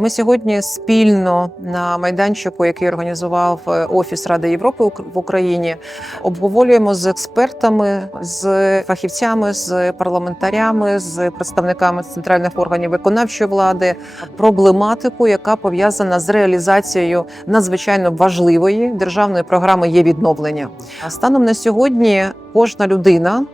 Ми сьогодні спільно на майданчику, який організував е, Офіс Ради Європи в Україні, обговорюємо з експертами, з фахівцями, з парламентарями, з представниками центральних органів виконавчої влади проблематику, яка пов'язана з реалізацією надзвичайно важливої державної програми є відновлення. Станом на сьогодні кожна людина,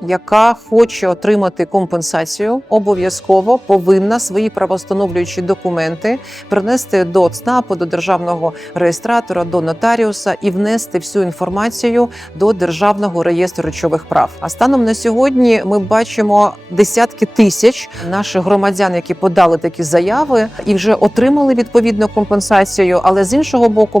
яка хоче отримати компенсацію, обов'язково повинна свої правостановлюючі документи принести до ЦНАПу, до державного реєстратора, до нотаріуса і внести всю інформацію до державного реєстру речових прав. А станом на сьогодні ми бачимо десятки тисяч наших громадян, які подали такі заяви і вже отримали відповідну компенсацію. Але з іншого боку,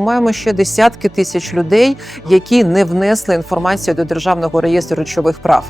маємо ще десятки тисяч людей, які не внесли інформацію до державного реєстру речових прав.